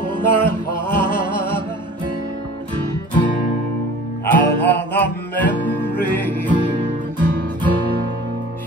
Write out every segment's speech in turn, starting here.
from my heart out on a memory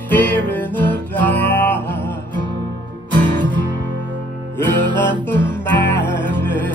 here in the dark. We'll let the magic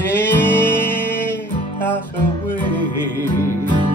take us away?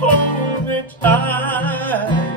Hold me tight.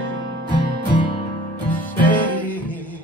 Say,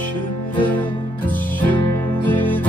should have, should have,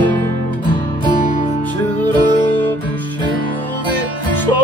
should have, should have, so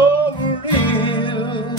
real,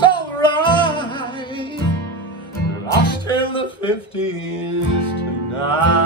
so right. Lost in the fifties tonight.